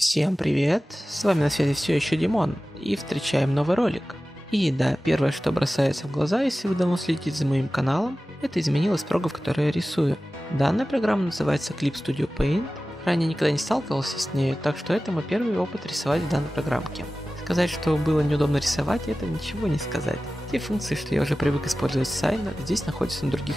Всем привет, с вами на связи все еще Димон, и встречаем новый ролик. И да, первое, что бросается в глаза, если вы давно следите за моим каналом, это изменилась строго, в которой я рисую. Данная программа называется Clip Studio Paint, ранее никогда не сталкивался с ней, так что это мой первый опыт рисовать в данной программке. Сказать, что было неудобно рисовать, это ничего не сказать. Те функции, что я уже привык использовать в Signer, здесь находятся на других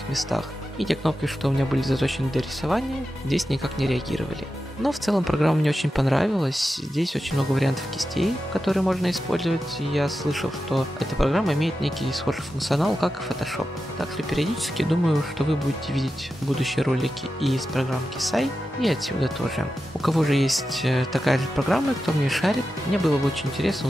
местах, и те кнопки, что у меня были заточены для рисования, здесь никак не реагировали. Но в целом программа мне очень понравилась. Здесь очень много вариантов кистей, которые можно использовать. Я слышал, что эта программа имеет некий схожий функционал, как и Photoshop. Так что периодически думаю, что вы будете видеть будущие ролики и из программки Sai, и отсюда тоже. У кого же есть э, такая же программа, кто мне шарит, мне было бы очень интересно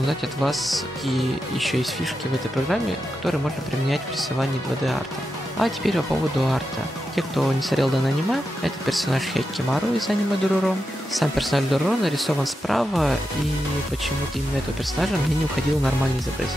узнать от вас, и еще есть фишки в этой программе, которые можно применять в рисовании 2D арта. А теперь по поводу арта. Те, кто не смотрел данное аниме, это персонаж Хейкимару из аниме Дуруро. Сам персонаж Дуруро нарисован справа, и почему-то именно этого персонажа мне не уходило нормально изобразить.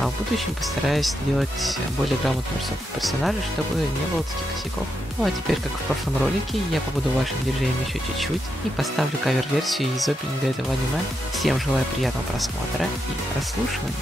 А в будущем постараюсь сделать более грамотную рисовку персонажа, чтобы не было таких косяков. Ну а теперь, как в прошлом ролике, я побуду вашим диджеем еще чуть-чуть и поставлю кавер-версию из опенинга этого аниме. Всем желаю приятного просмотра и прослушивания.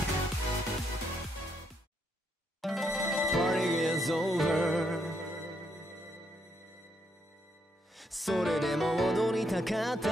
それでも踊りたかった。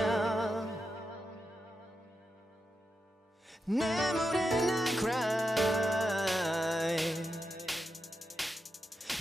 眠れないくらい。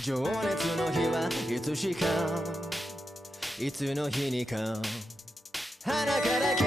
情熱の日はいつしか。いつの日にか。鼻から削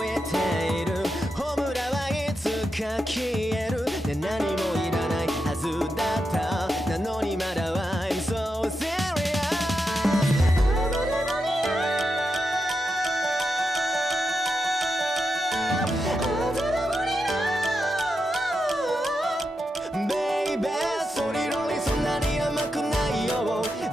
れている。ホムラはいつか消える。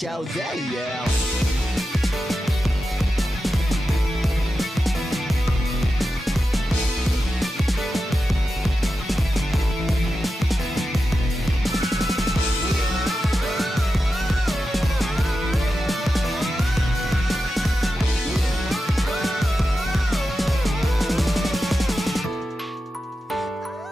Tchau, Zé Léo.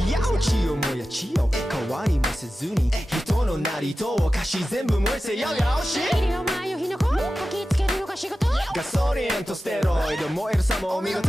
やうちよもやちよ。変わりませずに。人のなりとおかし全部燃えせよよし。いるよ前を日の子焚きつけるのが仕事？ガソリンとステロイド燃えるさもお見事。火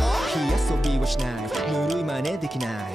遊びはしない。ぬるい真似できない。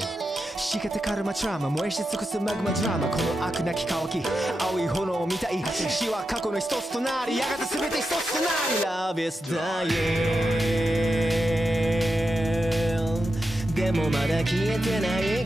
しけてカルマトラウマ燃えし尽くすマグマドラマこの悪なき乾き。青い炎みたい。死は過去の一つとなりやがて全て一つとなり。Love is dying でもまだ消えてない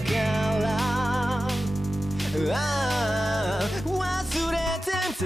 忘れてた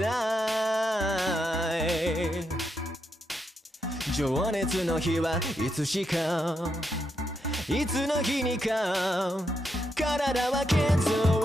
い。情熱の日はいつしかいつの日にか体は削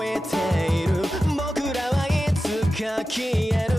れている。僕らはいつか消える。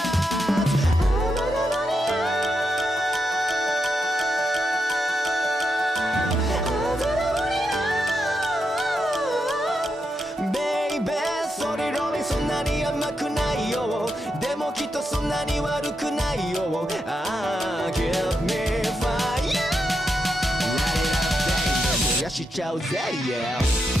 tchau, Zé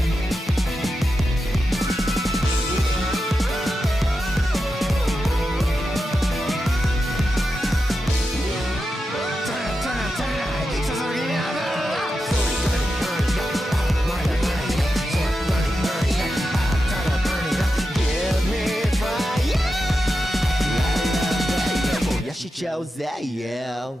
ちゃうぜ yeah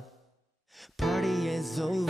Party is over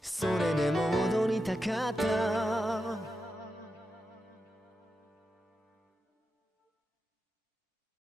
それでも踊りたかった